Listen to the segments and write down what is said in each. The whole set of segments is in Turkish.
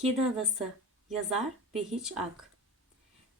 Kedi Adası Yazar Behiç Ak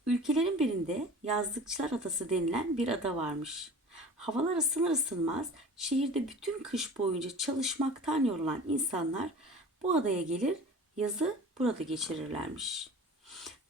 Ülkelerin birinde Yazlıkçılar Adası denilen bir ada varmış. Havalar ısınır ısınmaz şehirde bütün kış boyunca çalışmaktan yorulan insanlar bu adaya gelir yazı burada geçirirlermiş.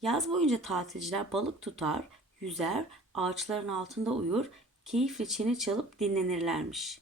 Yaz boyunca tatilciler balık tutar, yüzer, ağaçların altında uyur, keyifle çene çalıp dinlenirlermiş.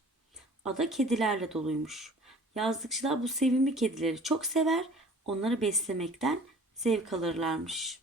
Ada kedilerle doluymuş. Yazlıkçılar bu sevimli kedileri çok sever, onları beslemekten zevk alırlarmış.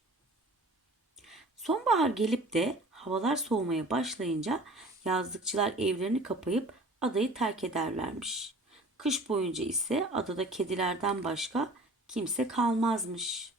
Sonbahar gelip de havalar soğumaya başlayınca yazlıkçılar evlerini kapayıp adayı terk ederlermiş. Kış boyunca ise adada kedilerden başka kimse kalmazmış.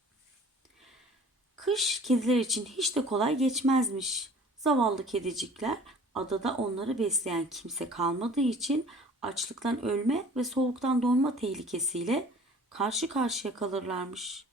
Kış kediler için hiç de kolay geçmezmiş. Zavallı kedicikler adada onları besleyen kimse kalmadığı için açlıktan ölme ve soğuktan donma tehlikesiyle karşı karşıya kalırlarmış.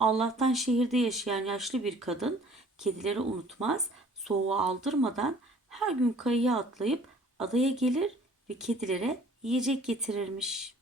Allah'tan şehirde yaşayan yaşlı bir kadın kedileri unutmaz, soğuğu aldırmadan her gün kayıya atlayıp adaya gelir ve kedilere yiyecek getirirmiş.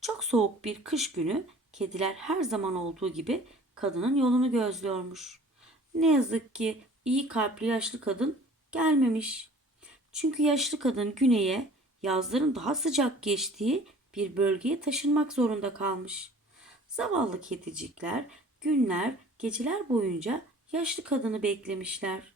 Çok soğuk bir kış günü kediler her zaman olduğu gibi kadının yolunu gözlüyormuş. Ne yazık ki iyi kalpli yaşlı kadın gelmemiş. Çünkü yaşlı kadın güneye yazların daha sıcak geçtiği bir bölgeye taşınmak zorunda kalmış. Zavallı kedicikler günler, geceler boyunca yaşlı kadını beklemişler.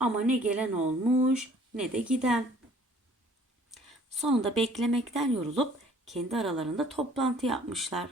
Ama ne gelen olmuş ne de giden. Sonunda beklemekten yorulup kendi aralarında toplantı yapmışlar.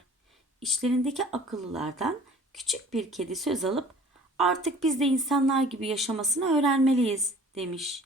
İçlerindeki akıllılardan küçük bir kedi söz alıp artık biz de insanlar gibi yaşamasını öğrenmeliyiz demiş.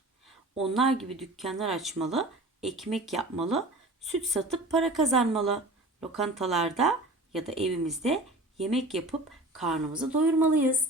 Onlar gibi dükkanlar açmalı, ekmek yapmalı, süt satıp para kazanmalı. Lokantalarda ya da evimizde yemek yapıp karnımızı doyurmalıyız.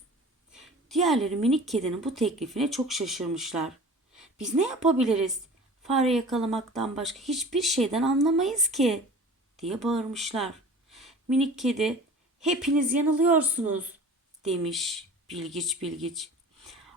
Diğerleri minik kedinin bu teklifine çok şaşırmışlar. Biz ne yapabiliriz? Fare yakalamaktan başka hiçbir şeyden anlamayız ki diye bağırmışlar. Minik kedi hepiniz yanılıyorsunuz demiş bilgiç bilgiç.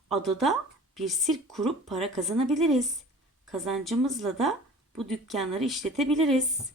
Adada bir sirk kurup para kazanabiliriz. Kazancımızla da bu dükkanları işletebiliriz.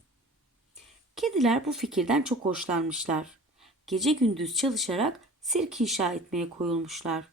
Kediler bu fikirden çok hoşlanmışlar. Gece gündüz çalışarak sirk inşa etmeye koyulmuşlar.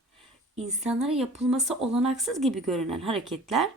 İnsanlara yapılması olanaksız gibi görünen hareketler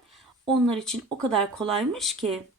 onlar için o kadar kolaymış ki.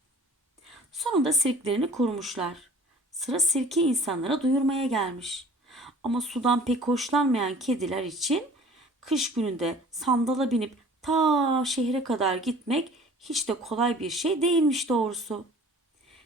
Sonunda sirklerini kurmuşlar. Sıra sirki insanlara duyurmaya gelmiş. Ama sudan pek hoşlanmayan kediler için kış gününde sandala binip ta şehre kadar gitmek hiç de kolay bir şey değilmiş doğrusu.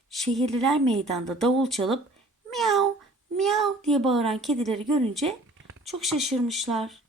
Şehirliler meydanda davul çalıp miyav miyav diye bağıran kedileri görünce çok şaşırmışlar.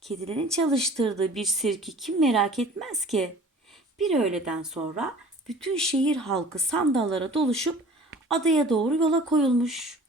Kedilerin çalıştırdığı bir sirki kim merak etmez ki? Bir öğleden sonra bütün şehir halkı sandallara doluşup adaya doğru yola koyulmuş.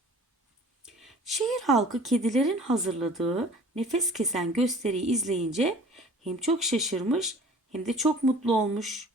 Şehir halkı kedilerin hazırladığı nefes kesen gösteriyi izleyince hem çok şaşırmış hem de çok mutlu olmuş.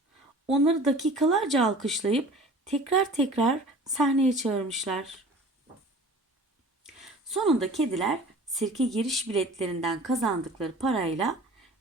Onları dakikalarca alkışlayıp tekrar tekrar sahneye çağırmışlar. Sonunda kediler sirke giriş biletlerinden kazandıkları parayla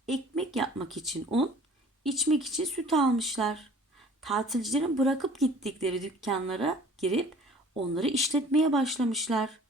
ekmek yapmak için un, içmek için süt almışlar. Tatilcilerin bırakıp gittikleri dükkanlara girip onları işletmeye başlamışlar.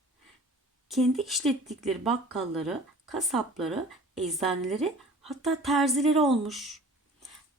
Kendi işlettikleri bakkalları, kasapları, eczaneleri hatta terzileri olmuş.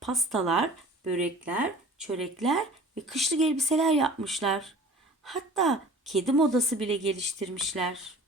Pastalar, börekler, çörekler ve kışlık elbiseler yapmışlar. Hatta kedi modası bile geliştirmişler.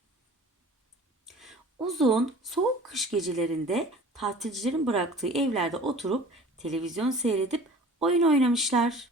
Uzun, soğuk kış gecelerinde tatilcilerin bıraktığı evlerde oturup televizyon seyredip oyun oynamışlar.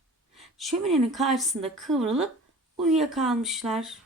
Şöminenin karşısında kıvrılıp uyuyakalmışlar.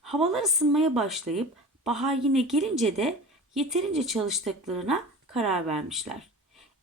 Havalar ısınmaya başlayıp bahar yine gelince de yeterince çalıştıklarına karar vermişler.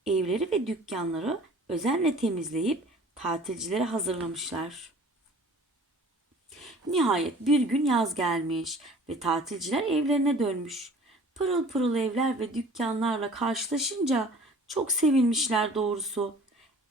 Evleri ve dükkanları özenle temizleyip tatilcilere hazırlamışlar. Nihayet bir gün yaz gelmiş ve tatilciler evlerine dönmüş. Pırıl pırıl evler ve dükkanlarla karşılaşınca çok sevinmişler doğrusu.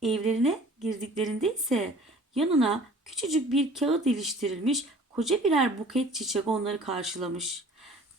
Evlerine girdiklerinde ise yanına küçücük bir kağıt iliştirilmiş koca birer buket çiçek onları karşılamış.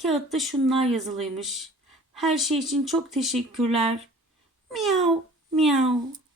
Kağıtta şunlar yazılıymış. Her şey için çok teşekkürler. 喵喵。